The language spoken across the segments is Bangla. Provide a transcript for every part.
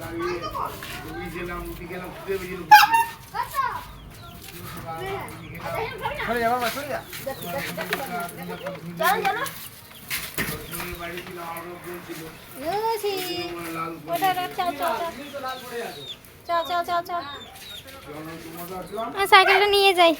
দাঁড়িয়ে রুগী গেলাম রুটি গেলাম খুঁজে বেরিয়ে সরে যাবার মা যা বাড়ি ছিল আমার লোকজন ছিল বুঝি লাল ওটা ওটা চাও চাও চাও চাও চাও চাও চাও আমি সাইকেলটা নিয়ে যাই।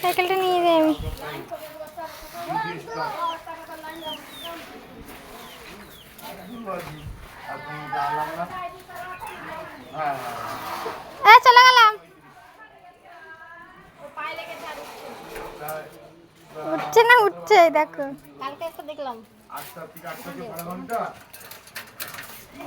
সাইকেলটা নিয়ে যাই আমি। দাঁড়ালাম না হ্যাঁ চলে গেলাম। উঠছে না উঠছে দেখো। কালকে একটা দেখলাম। আটটা থেকে আটটা থেকে বারো ঘণ্টা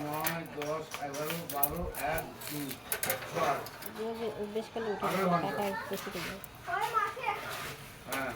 নয় দশ এগারো বারো এক দুই ছয়। বেশ করে উঠে আঠারো বেশি করে হ্যাঁ।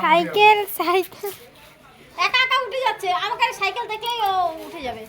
Cycle cycle. একা একা উঠে যাচ্ছে। আমাকে সাইকেল দেখলেই ও উঠে যাবে।